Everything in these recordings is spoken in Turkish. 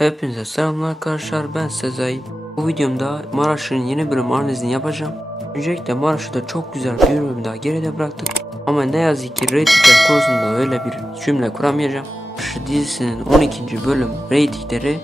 Hepinize selamlar arkadaşlar ben Sezai. Bu videomda Maraş'ın yeni bölüm analizini yapacağım. Öncelikle Maraş'ı da çok güzel bir bölüm daha geride bıraktık. Ama ne yazık ki reytingler konusunda öyle bir cümle kuramayacağım. Maraş dizisinin 12. bölüm reytingleri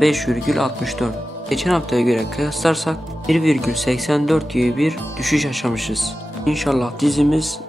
5,64. Geçen haftaya göre kıyaslarsak 1,84 gibi bir düşüş yaşamışız. İnşallah dizimiz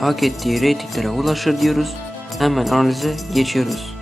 hak ettiği reytinglere ulaşır diyoruz. Hemen analize geçiyoruz.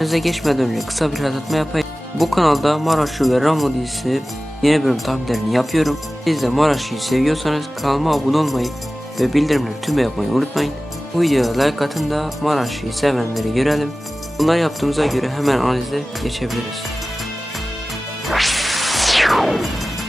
Analize geçmeden önce kısa bir hatırlatma yapayım. Bu kanalda Maraşlı ve Ramo dizisi yeni bölüm tahminlerini yapıyorum. Siz de Maraşlı'yı seviyorsanız kanalıma abone olmayı ve bildirimleri tüm yapmayı unutmayın. Bu videoya like atın da Maraşlı'yı sevenleri görelim. Bunları yaptığımıza göre hemen analize geçebiliriz.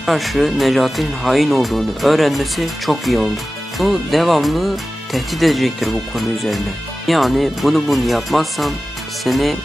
Maraşlı Necati'nin hain olduğunu öğrenmesi çok iyi oldu. Bu devamlı tehdit edecektir bu konu üzerine. Yani bunu bunu yapmazsan seni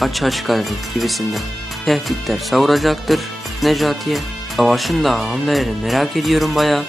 açığa çıkarırım gibisinden. Tehditler savuracaktır Necati'ye. Savaşın da hamlelerini merak ediyorum baya.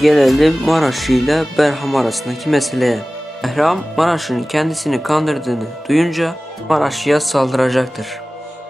Gelelim Maraşlı ile Berham arasındaki meseleye. Behram Maraşlı'nın kendisini kandırdığını duyunca Maraşlı'ya saldıracaktır.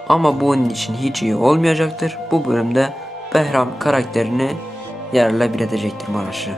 Ama bu onun için hiç iyi olmayacaktır. Bu bölümde Behram karakterini yerle bir edecektir Maraşlı.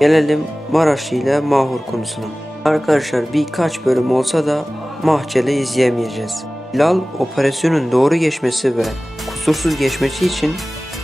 Gelelim Maraşlı ile Mahur konusuna. Arkadaşlar birkaç bölüm olsa da Mahçeli izleyemeyeceğiz. Hilal operasyonun doğru geçmesi ve kusursuz geçmesi için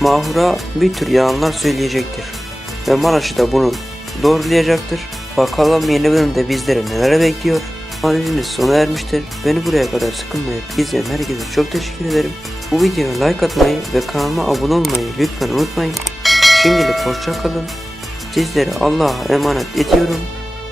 Mahur'a bir tür yalanlar söyleyecektir. Ve Maraş'ı da bunu doğrulayacaktır. Bakalım yeni bölümde bizleri neler bekliyor. Analizimiz sona ermiştir. Beni buraya kadar sıkılmayıp izleyen herkese çok teşekkür ederim. Bu videoya like atmayı ve kanalıma abone olmayı lütfen unutmayın. Şimdilik hoşça kalın. Sizleri Allah'a emanet ediyorum.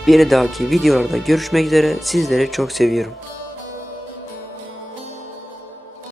Bir dahaki videolarda görüşmek üzere. Sizleri çok seviyorum.